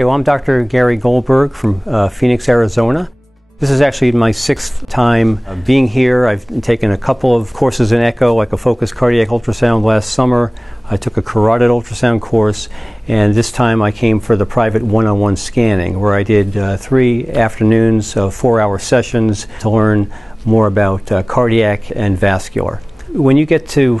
Well, I'm Dr. Gary Goldberg from uh, Phoenix, Arizona. This is actually my sixth time uh, being here. I've taken a couple of courses in echo, like a focused cardiac ultrasound last summer. I took a carotid ultrasound course, and this time I came for the private one on one scanning, where I did uh, three afternoons of four hour sessions to learn more about uh, cardiac and vascular. When you get to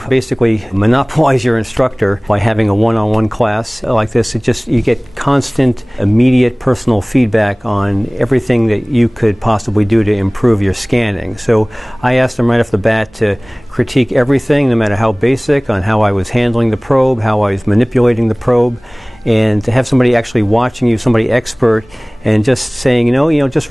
basically monopolize your instructor by having a one-on-one class like this, it just you get constant, immediate personal feedback on everything that you could possibly do to improve your scanning. So I asked them right off the bat to critique everything, no matter how basic, on how I was handling the probe, how I was manipulating the probe, and to have somebody actually watching you, somebody expert, and just saying, you know, you know, just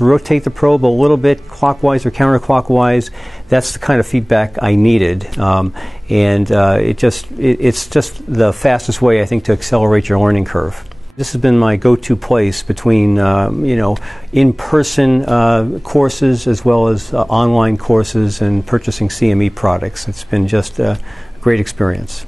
rotate the probe a little bit clockwise or counterclockwise. That's the kind of feedback I needed, um, and uh, it just it, it's just the fastest way I think to accelerate your learning curve. This has been my go-to place between um, you know in-person uh, courses as well as uh, online courses and purchasing CME products. It's been just a great experience.